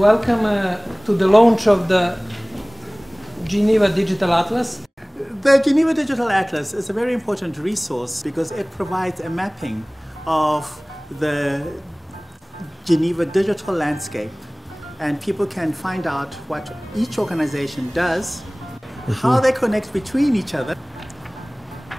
welcome uh, to the launch of the Geneva Digital Atlas. The Geneva Digital Atlas is a very important resource because it provides a mapping of the Geneva digital landscape and people can find out what each organization does, how they connect between each other,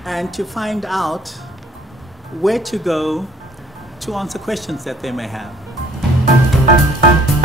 and to find out where to go to answer questions that they may have. Música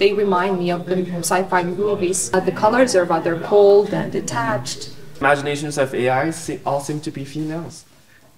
They remind me of the sci-fi movies. Uh, the colors are rather cold and detached. Imaginations of AI se- all seem to be females,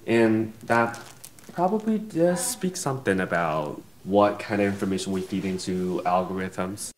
and that probably does speak something about what kind of information we feed into algorithms.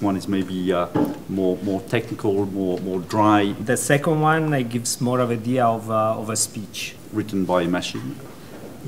This one is maybe uh, more more technical, more more dry, The second one uh, gives more of idea of, uh, of a speech. written by a machine.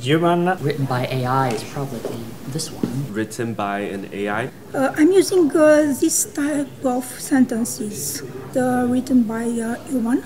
Human, written by AI is probably this one. Written by an AI. Uh, I'm using uh, this type of sentences, the written by uh, human.